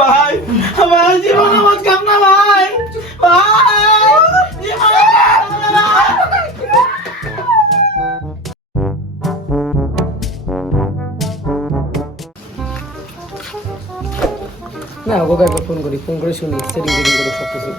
ভাই ভাই জীবনে মত কাম ভাই। ভাই না, ওকে একবার ফোন করি ফোন করে শুনি সেটিং টেটিং করে সব কিছু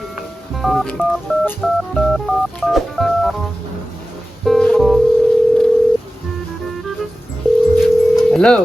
হ্যালো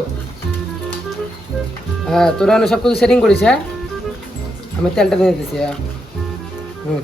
হ্যাঁ তোরা আমি সব কিছু সেটিং করিস হ্যাঁ? আমি তেলটা দিয়ে দিতেছি হ্যাঁ। হুম।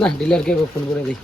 না ডিলারকে ফোন করে দিই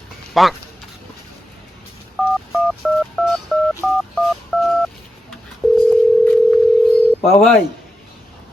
পা ভাই?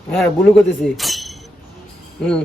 হ্যাঁ বুলু করতেছি। হুম।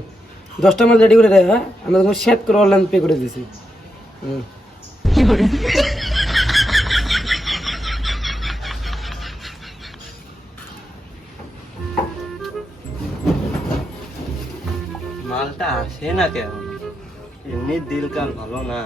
দশটা মাল রেডি করে দেয় হ্যাঁ? আমরা তোমার সেট করে অনলাইন পে করে দিয়েছি। হুম। মালটা আসে না কেন? এমনি দিল কাল ভালো না।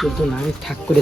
কিন্তু না আমি ঠাক করে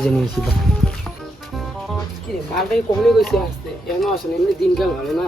কি রে, মালটাকে কমলে গেছে আসতে? এমন আসে এমনি দিনকাল ভালো না।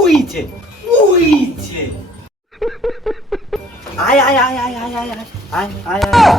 উইছে উইছে আয় আয় আয় আয় আয় আয় আয় আয় আয়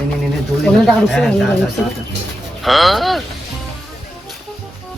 নে নে নে দৌড়ে ওখানে টাকা ঢুকছে না, হ্যাঁ, ওখানে যা, ঢুকছে যা, না। যা।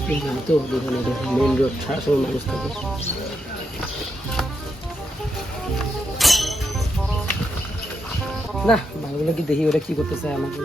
এই না তো দোকানে মেন রোড ছাড়া সব মানুষ থাকে না মালগুলো কি দেখি ওরা কি করতে চায় আমাকে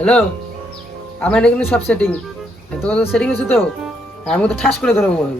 হ্যালো? আমার এটা কিন্তু সব সেটিং এত কথা সেটিং হচ্ছে তো? আমি তো ঠাস করে ধরো মোবাইল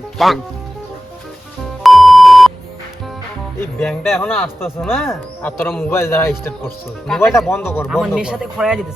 এই ব্যাংকটা এখনও আসতেছে না? আর তোরা মোবাইল দ্বারা স্টার্ট করছ। মোবাইলটা বন্ধ কর বন্ধ কর। নেশাতে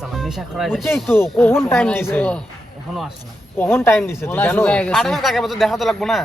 আমার নেশা বুঝছেই তো কখন টাইম দিছে? এখনও আসে না। কখন টাইম দিছে তুই জানো? দেখা তো লাগবো না?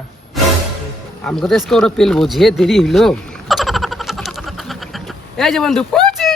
আমাকে তো ওরা পেল বোঝে দেরি হইল এই যে বন্ধু পৌঁছি।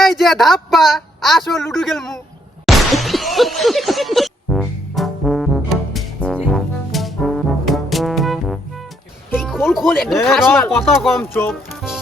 এই যে ধাপ্পা। আসো লুডু খেলমু এই খোল খোল একদম খাস মাল। কথা কম চোপ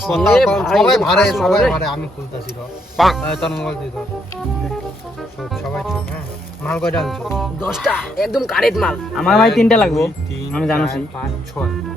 কথা কম সবাই ভারে সবাই রে। ভারে আমি খুলতাছি র এই, তোর মোবাইল দিয়ে ধর। সবাই চোপ হ্যাঁ মাল কয়টা আনছো? দশটা একদম মাল। আমার ভাই তিনটা লাগবো আমি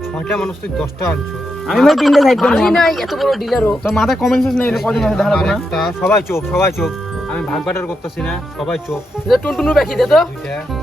ছয়টা মানুষ তুই আনছো। আমি ভাই তিনটা সাইড মালই নাই এত বড় ডিলারও তোর মাথায় কমেন্ট সেন্স নেই কজন আছে দেখা আমার না? সবাই চোপ সবাই চোপ আমি ভাগ বাটার করতেছি না সবাই চোপ যে টুনটুনু রাখি দে তো।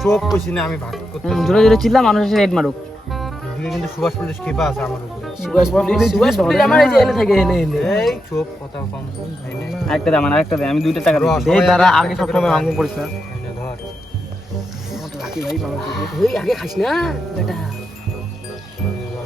চোপ কইছি না আমি ভাগ করতেছি জোরে জোরে চিল্লা মানুষ এসে রেড মারুক। দুইটা কিন্তু সুভাষ পুলিশ কৃপা আছে আমার উপরে। সুভাষ পুলিশ সুভাষ পুলিশ আমার এই যে এনে থাকে এনে এনে। এই চোপ কথা কম এই নে, আরেকটা দে আমার আরেকটা আমি দুইটা টাকা দিই সবাই দ্বারা আগে একটা সব করে সময় ভাগ। করিস না। এই ধর। ওই আগে খাস না বেটা।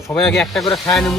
সবাই আগে একটা করে খায় নেব।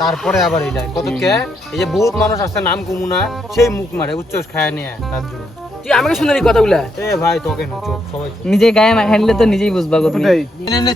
তারপরে আবার এই যায়। কত কে? এই যে বহুত মানুষ আছে নাম কমুনা সেই মুখ মারে উচ্চস খায় নিয়ে তার জন্য। তুই আমাকে শোনালি কথাগুলা। এ ভাই তোকে না চোপ সবাই নিজে গায়ে মাখাইলে তো নিজেই বুঝবা গো তুমি।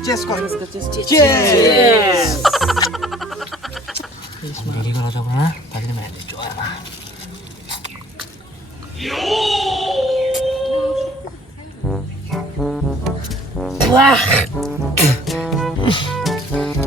চেস কর! দেরি করা যাবে না তাহলে জয় না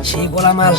সেই গোলা মাল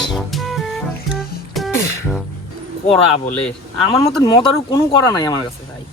করা বলে। আমার মতন মতারও কোনো করা নাই আমার কাছে ভাই।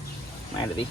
মায়ের দিই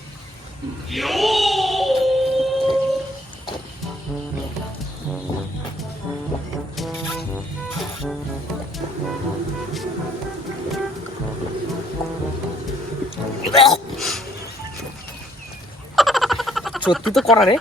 সত্যি তো করা রে।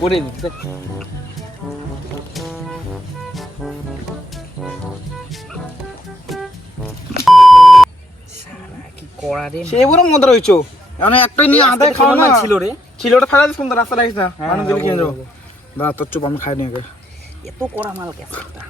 করে দিচ্ছে। সে বড় মদ রইছো মানে একটাই নিয়ে আদায় খাওয়া না। ছিল রে। ছিল ওটা ফেলা দিস কোন রাস্তা লাগিস না। মানুষ দিলে কিনে যাব বা তোর চুপ আমি খাই নি আগে। এত করা মাল একটা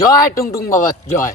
জয় টুংটুং বাবা জয়।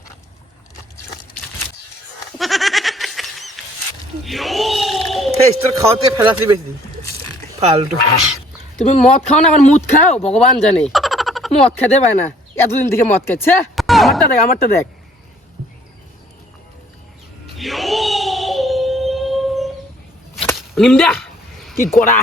এই তোর খাওয়াতে ফেলাসি বেশি ফালতু। তুমি মদ খাও না আবার মুদ খাও? ভগবান জানে। মদ খেতে পায় না। এতদিন থেকে মদ খাচ্ছে আমারটা দেখ আমারটা দেখ। নিমদা কি করা?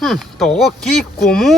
হুম তো কি কমু?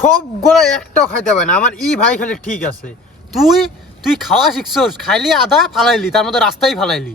সব গোড়া একটাও খাইতে পারে না। আমার ই ভাই খালি ঠিক আছে। তুই তুই খাওয়া শিখছস খাইলি আধা ফালাইলি তার মধ্যে রাস্তায় ফালাইলি।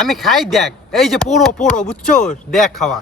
আমি খাই দেখ এই যে পড়ো পড়ো বুঝছস? দেখ খাওয়া।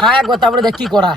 খায় একবার তারপরে দেখ কি করা।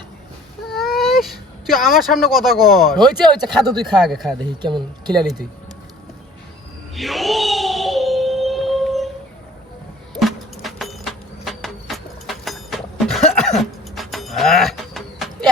তুই আমার সামনে কথা কর। হয়েছে হয়েছে খা তো তুই খা আগে খা দেখি কেমন খিলালি তুই।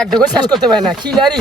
একটা করে শেষ করতে পারে না খিলারি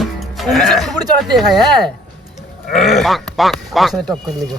কুপুরি চড়াতে খায় হ্যাঁ। টপ করে নিবো।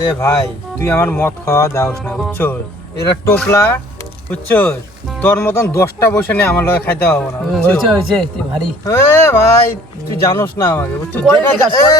এ ভাই তুই আমার মদ খাওয়া দাওস না বুঝছস এটা টোপলা বুঝছস তোর মতন দশটা বসে নিয়ে আমার লগে খাইতে পাবো না হয়েছে? হয়েছে তুই ভারী। এ ভাই তুই জানোস না আমাকে বুঝছস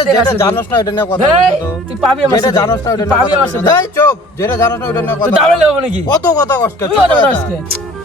যেটা জানোস না ওটা নিয়ে কথা তো। তুই পাবি আমার যেটা জানোস না ওটা নিয়ে পাবি আমার সাথে। চুপ! যেটা জানোস না ওটা নিয়ে তুই কথা দাঁড়ালে হবে নাকি? কত কথা কষ্ট?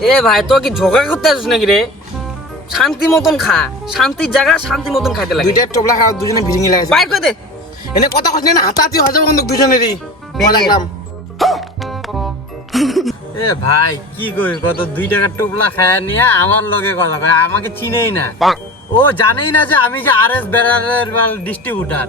এ ভাই তোর কি ঝগড়া করতে আসিস নাকি রে? শান্তি মতন খা। শান্তির জায়গা শান্তি মতন খাইতে লাগে। দুইটা টোপলা খাওয়া দুজনে ভিড়িঙি লাগাইছে। বাইর করে দে। এনে কথা কইছ না হাতাহাতি হয়ে যাবে কিন্তু দুজনেরই। মজা লাগলাম এ ভাই কি করিস কত দুই টাকার টুকলা খায়া নিয়ে আমার লগে কথা কয় আমাকে চিনেই না। ও জানেই না যে আমি যে আর এস ব্যারেলের ডিস্ট্রিবিউটার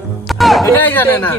এটাই জানে না।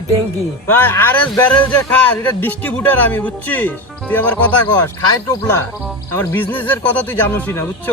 ভাই আর এস ব্যারেল যে খাস এটা ডিস্ট্রিবিউটার আমি বুঝছিস? তুই আবার কথা কস খাই টোপলা। আমার বিজনেসের কথা তুই জানোসই না বুঝছ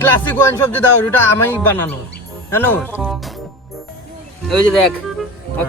ক্লাসিক ওয়াইন শপ যে দাও ওটা আমি বানানো। জানো ওই যে দেখ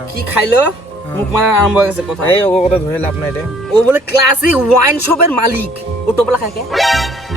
কি খাইলো? মুখ মারা আরম্ভ হয়ে গেছে কথা। এই ও কথা ধরে লাভ নাই রে। ও বলে ক্লাসিক ওয়াইন শপের মালিক। ও টোপলা খায় কে?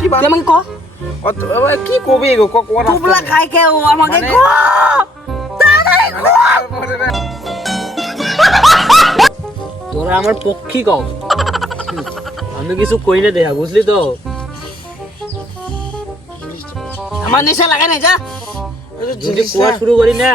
কি তুই আমাকে ক? অত কি কবি গো? কক ওরা টোপলা খায় কে? ও আমাকে মানে- ক? ক। তোরা আমার পক্ষী কও। আমি কিছু কই না দেখা বুঝলি তো? আমার নেশা লাগাই না যা। যদি কুয়া শুরু করি না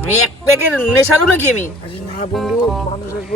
আমি এক প্যাকেট নেশালু নাকি আমি না বন্ধু মানুষ আসব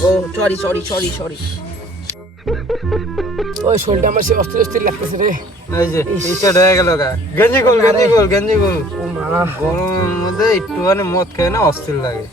ও সরি সরি সরি সরি ওই শরীরটা আমার সে অস্থির অস্থির লাগতেছে রে এই যে হয়ে গেল গা গেঞ্জি গোল গেঞ্জি গোল গেঞ্জি গোল ও মা গরমের মধ্যে একটুখানি মদ খেয়ে না অস্থির লাগে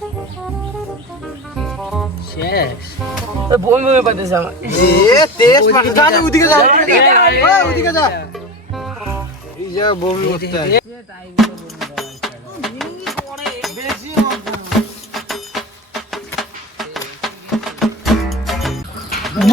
শেষ ওই বমি বমি পাইতেছে আমার এ তেজ মারছে যা যা, ওদিকে যা ওদিকে যা ওদিকে যা এই যা বমি করতে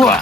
হয়।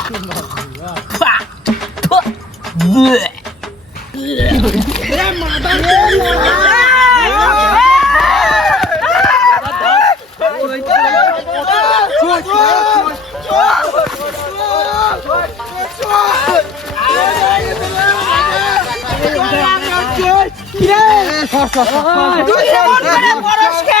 এ ভাই ওই কিসে নেচে লাগছে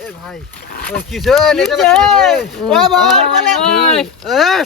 এ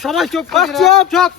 সবাই চুপ চুপ চুপ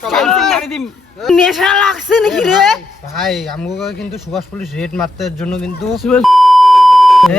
নেশা লাগছে নাকি রে? ভাই আমগো কিন্তু সুভাষ পুলিশ রেড মারতে জন্য কিন্তু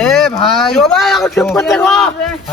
এ ভাই। ভাই আমাকে চুপ করতে গো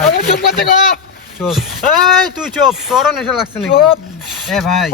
আমাকে চুপ করতে গো চুপ। এই তুই চুপ। তোর নেশা লাগছে নাকি? চুপ। এ ভাই।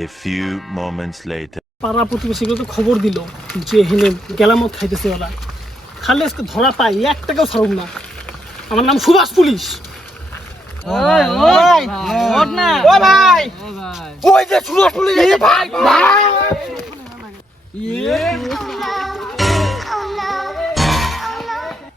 A few moments later. পাড়া প্রতিবেশীগুলো তো খবর দিল যে হেনে গেলামত খাইতেছে ওরা। খালি আজকে ধরা পাই এক টাকাও ছাড়ুক না। আমার নাম সুভাষ পুলিশ। ওই যে সুভাষ পুলিশ ভাই ভাই।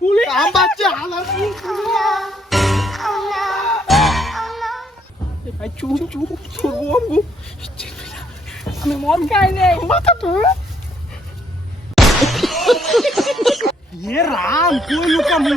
পুলিশ। আম বাচ্চা হালা ভাই চুপ চুপ করব আমি মন খাই নেই। মাথাটা এ রাম কই লুকামু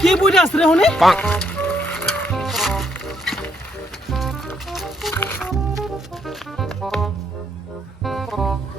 কে বইটা আসছে রে হনে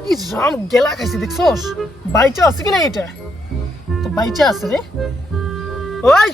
ই রাম গেলা খাইছে দেখছস বাইচা আছে কি না এটা তো বাইচা আছে রে ওই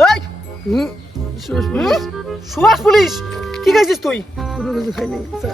ওই? সুভাষ পুলিশ কি খাইছিস তুই?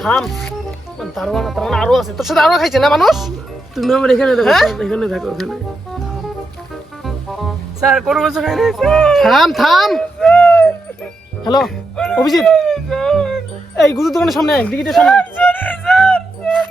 থাম। দারোয়ান দারোয়ান আরও আছে। তোর সাথে আরও খাইছে না মানুষ? তুমি আমার এখানে দেখো হ্যাঁ? এখানে স্যার কোনো কিছু খাই নাই থাম থাম। হ্যালো অভিজিৎ। এই গুরুর দোকানের সামনে আয়, দিঘিটার সামনে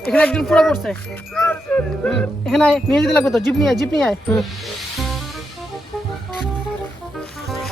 এখানে একজন পুরো পড়ছে। এখানে আয় নিয়ে যেতে লাগবে তো জিপ নিয়ে আয় জিপ নিয়ে আয়।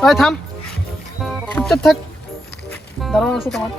আয় থাম। চুপচাপ থাক। দাঁড়ানো আমার।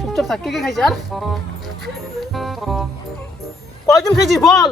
চুপচাপ থাক, কে কে খাইছে আর? কয়জন বল?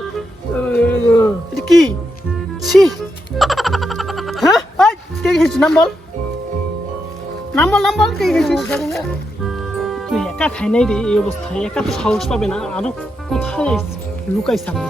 কি? ছি। হ্যাঁ? কে খেয়েছিস নাম বল। নাম বল নাম বল, কে তুই একা খাই নাই রে এই অবস্থায়। একা তো সাহস পাবে না। আরও কোথায় লুকাইছে আমি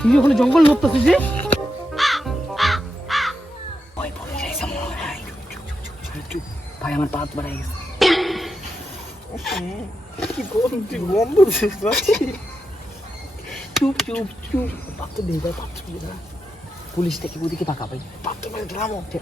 তুই ওখানে জঙ্গল যে আমার পাত বাড়াই গেছে। চুপ চুপ চুপ। পাত্র দিয়ে দাও পাত্র দিয়ে দাও পুলিশ থেকে ওদিকে পাকা ভাই পাত্র মানে ধরামো ওদিকে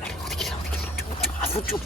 আসো চুপ।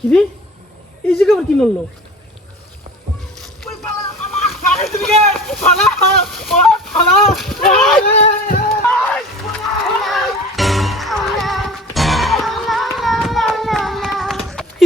কি রে? এই জায়গা আবার কি নড়লো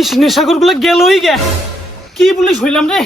ইস নেশাগরগুলো গেলই গে। কি পুলিশ হইলাম রে?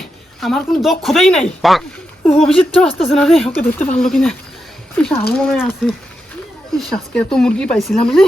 আমার কোনো দক্ষতাই নাই। ও অভিজিৎ তো আসতেছে না রে ওকে ধরতে পারল কিনা? ইস মনে আছে। ইস আজকে এত মুরগি পাইছিলাম রে।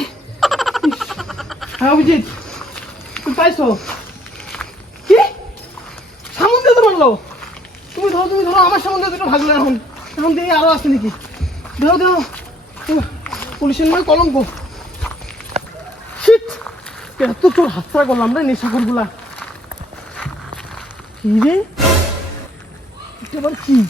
হ্যাঁ অভিজিৎ তুই পাইছো? কি? সামন দিয়ে তো মারলো। তুমি ধরো তুমি ধরো আমার সামনে দুটো ভাগলো এখন। এখন দিয়ে আরও আছে নাকি? ধরো ধরো। পুলিশের নয় কলঙ্ক! এত তোর হাতটা করলাম রে নেশাখোরগুলা কি রে এটা আবার কি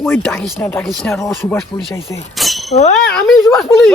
ওই ডাকিস না ডাকিস না র সুভাষ পুলিশ আইছে আমি সুভাষ পুলিশ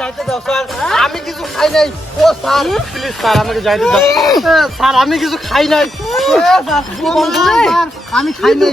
যাইতে দাও স্যার। আমি কিছু খাই নাই। ও স্যার প্লিজ স্যার আমাকে যাইতে দাও। স্যার আমি কিছু খাই নাই। আমি খাই নাই।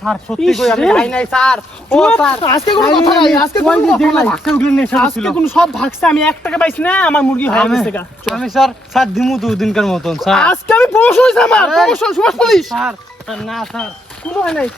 স্যার সত্যি কই আমি খাই নাই স্যার। ও স্যার। আজকে কোনো কথা নাই আজকে কোনো কথা নাই। ভাগতে উঠলে নেশা আজকে কোনো সব ভাগছে আমি এক টাকা পাইছি না আমার মুরগি হয়ে আমি গেছে আমি স্যার স্যার দিমু দুদিনকার মতন স্যার। আজকে আমি প্রমোশন হয়েছে আমার promotion Subhash police. Sir sir, না স্যার। কোনো হয় নাই।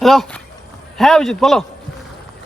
হ্যালো। হ্যাঁ অভিজিৎ বলো।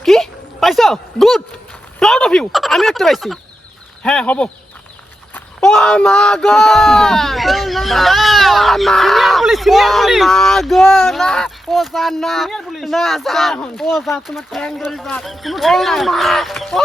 কি? পাইছো? গুড প্রাউড অফ ইউ আমি একটা পাইছি। হ্যাঁ হব। ও মা গো! সিনিয়র পুলিশ সিনিয়র পুলিশ মা গো! না ও স্যার না. না স্যার। ও স্যার তোমার ট্যাং ধরে স্যার ও মা! চল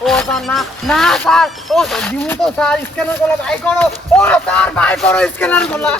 ও স্যার না না স্যার ও দিমু তো স্যার স্ক্যানারগুলো বাই করো ও স্যার বাই করো স্ক্যানারগুলো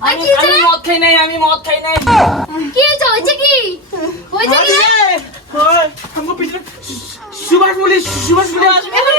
ভাই? ভাই আমি? মদ খাই নাই আমি মদ খাই নাই কি হয়েছে? হয়েছে কি? হয়েছে কি রে? সুভাষ পুলিশ সুভাষ এখন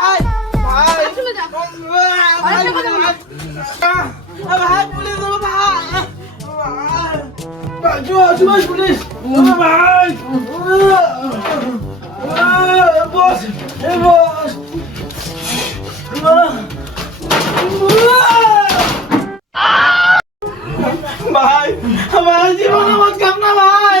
ভাই আমার জীবনে মত কাম না ভাই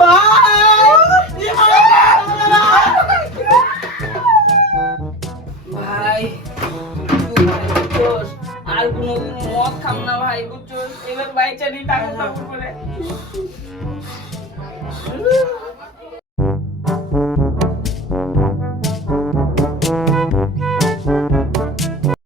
ভাই। বুঝছোস এবার বাইচা নিয়ে টাকা করে